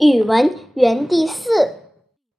语文园地四，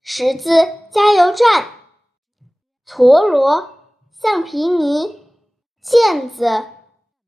识字加油站，陀螺、橡皮泥、毽子、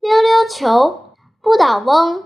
溜溜球、不倒翁、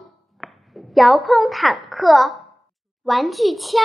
遥控坦克、玩具枪。